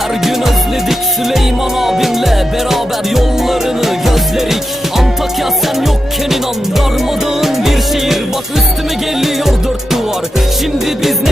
her gün özledik. Süleyman abimle beraber yollarını gözlerik Antakya sen yokken inan darmadağın bir şehir. Bak üstüme geliyor dört duvar. Şimdi biz neylerik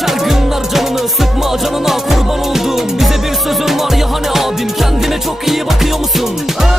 geçer günler canını sıkma canına kurban olduğum Bize bir sözün var ya hani abim kendine çok iyi bakıyor musun? Ayrılık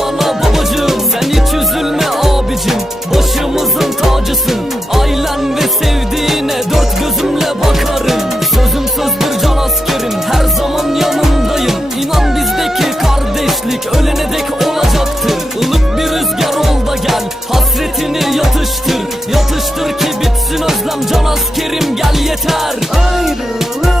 tacısın Ailen ve sevdiğine dört gözümle bakarım. Sözüm sözdür can askerim. Her zaman yanındayım. İnan bizdeki kardeşlik ölene dek olacaktır. Ilık bir rüzgar ol da gel. Hasretini yatıştır. Yatıştır ki bitsin özlem can askerim. Gel yeter. Ayrılık zor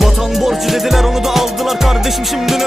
Vatan borcu dediler onu da aldılar kardeşim şimdi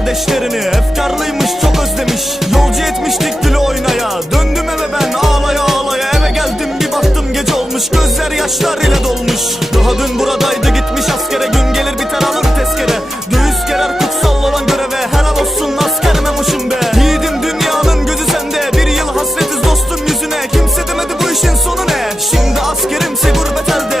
kardeşlerini efkarlıymış çok özlemiş. Yolcu etmiştik gülü oynaya. Döndüm eve ben ağlaya ağlaya. Eve geldim bir baktım gece olmuş. Gözler yaşlar ile dolmuş. Daha dün buradaydı gitmiş askere. Gün gelir biter alır tezkere. Göğüs gerer kutsal olan göreve. Helal olsun asker memoşum be. Yiğidim dünyanın gözü sende. Bir yıl hasretiz dostum yüzüne. Kimse demedi bu işin sonu ne? Şimdi askerimse gurbet elde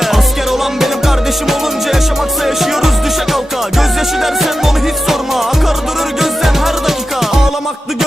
Asker olan benim kardeşim olunca yaşamaksa yaşıyoruz düşe kalka. Gözyaşı dersen onu hiç sorma. Akar durur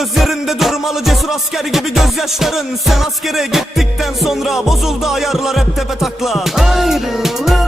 Ağlamaklı gözlerinde durmalı cesur asker gibi gözyaşların. Sen askere gittikten sonra bozuldu ayarlar hep tepe takla Ayrılık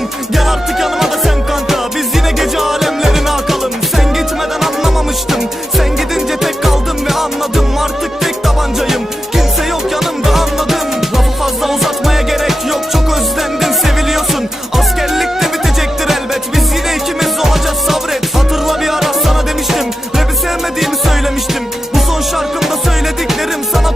alalım Gel artık yanıma da sen kanka. Biz yine gece alemlerine akalım. Sen gitmeden anlamamıştım. Sen gidince tek kaldım ve anladım. Artık tek tabancayım.